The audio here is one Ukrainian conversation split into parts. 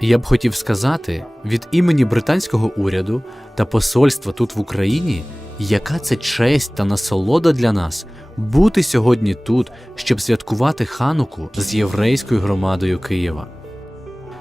Я б хотів сказати від імені британського уряду та посольства тут в Україні, яка це честь та насолода для нас бути сьогодні тут, щоб святкувати хануку з єврейською громадою Києва.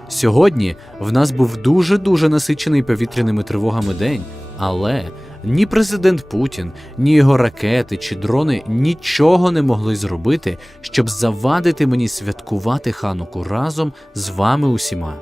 Сьогодні в нас був дуже дуже насичений повітряними тривогами день, але ні президент Путін, ні його ракети чи дрони нічого не могли зробити, щоб завадити мені святкувати хануку разом з вами усіма.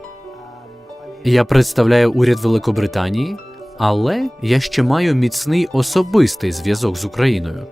Я представляю уряд Великобританії, але я ще маю міцний особистий зв'язок з Україною.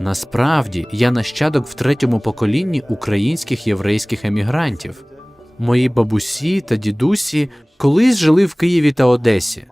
Насправді я нащадок в третьому поколінні українських єврейських емігрантів. Мої бабусі та дідусі колись жили в Києві та Одесі.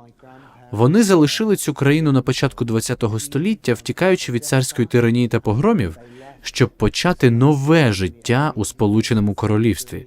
Вони залишили цю країну на початку ХХ століття, втікаючи від царської тиранії та погромів, щоб почати нове життя у Сполученому Королівстві.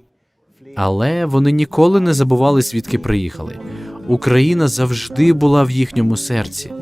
Але вони ніколи не забували, звідки приїхали. Україна завжди була в їхньому серці.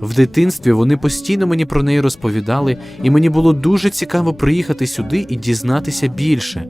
В дитинстві вони постійно мені про неї розповідали, і мені було дуже цікаво приїхати сюди і дізнатися більше.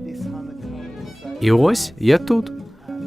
І ось я тут.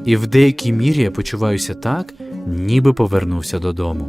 І в деякій мірі я почуваюся так, ніби повернувся додому.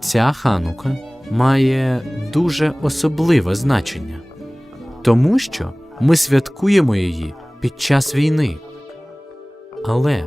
Ця ханука має дуже особливе значення, тому що ми святкуємо її під час війни. Але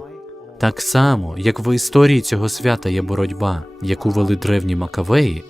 так само, як в історії цього свята є боротьба, яку вели древні Макавеї,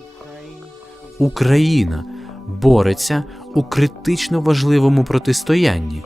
Україна бореться у критично важливому протистоянні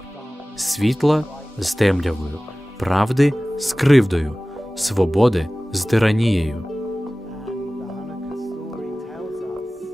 світла з темрявою, правди з кривдою, свободи з тиранією.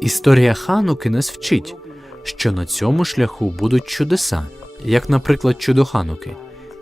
Історія Хануки нас вчить, що на цьому шляху будуть чудеса, як, наприклад, чудо Хануки.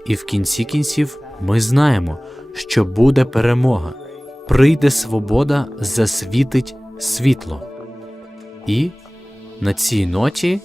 І в кінці кінців ми знаємо, що буде перемога, прийде свобода, засвітить світло. І на цій ноті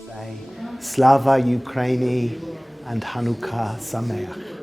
Slava Ukraini and Hanukkah Sameach.